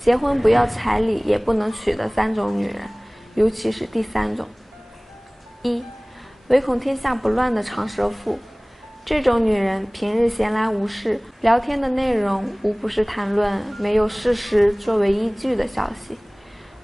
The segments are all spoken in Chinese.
结婚不要彩礼也不能娶的三种女人，尤其是第三种。一，唯恐天下不乱的长舌妇。这种女人平日闲来无事，聊天的内容无不是谈论没有事实作为依据的消息，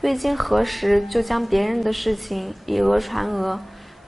未经核实就将别人的事情以讹传讹，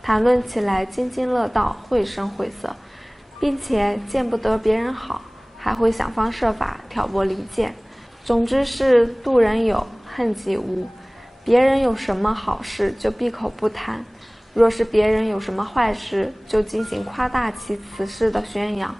谈论起来津津乐道、绘声绘色，并且见不得别人好，还会想方设法挑拨离间。总之是妒人有，恨己无，别人有什么好事就闭口不谈。若是别人有什么坏事，就进行夸大其词式的宣扬，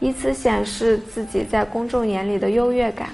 以此显示自己在公众眼里的优越感，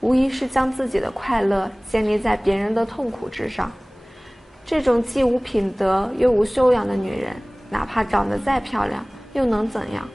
无疑是将自己的快乐建立在别人的痛苦之上。这种既无品德又无修养的女人，哪怕长得再漂亮，又能怎样？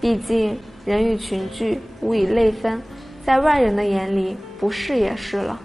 毕竟人与群聚，物以类分，在外人的眼里，不是也是了。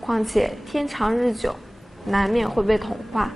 况且天长日久，难免会被同化。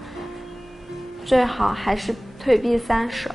最好还是退避三舍，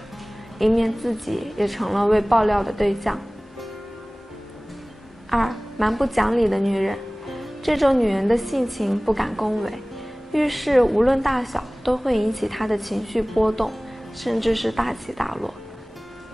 以免自己也成了被爆料的对象。二蛮不讲理的女人，这种女人的性情不敢恭维，遇事无论大小都会引起她的情绪波动，甚至是大起大落。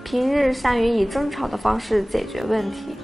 平日善于以争吵的方式解决问题，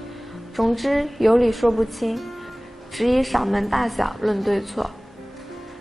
总之有理说不清，只以嗓门大小论对错，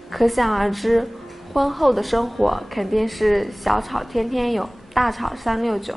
可想而知。婚后的生活肯定是小吵天天有，大吵三六九，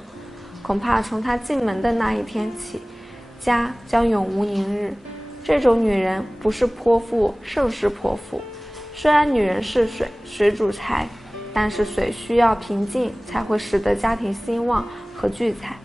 恐怕从她进门的那一天起，家将永无宁日。这种女人不是泼妇，胜是泼妇。虽然女人是水，水主财，但是水需要平静才会使得家庭兴旺和聚财。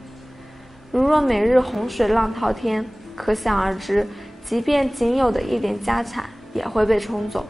如若每日洪水浪滔天，可想而知，即便仅有的一点家产也会被冲走。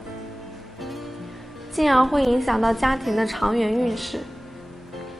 进而会影响到家庭的长远运势。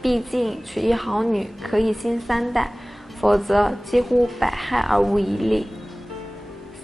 毕竟娶一好女可以兴三代，否则几乎百害而无一利。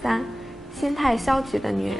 三，心态消极的女人，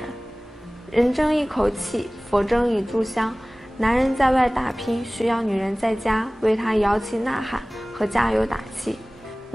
人争一口气，佛争一炷香。男人在外打拼，需要女人在家为他摇旗呐喊和加油打气。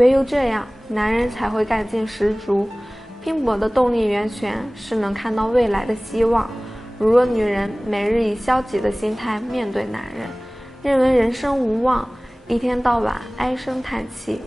唯有这样，男人才会干劲十足。拼搏的动力源泉是能看到未来的希望。如若女人每日以消极的心态面对男人，认为人生无望，一天到晚唉声叹气，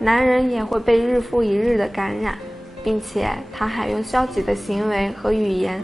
男人也会被日复一日的感染，并且他还用消极的行为和语言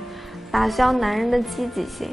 打消男人的积极性。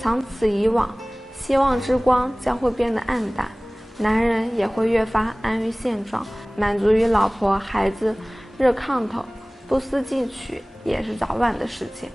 长此以往，希望之光将会变得暗淡，男人也会越发安于现状，满足于老婆孩子，热炕头，不思进取也是早晚的事情。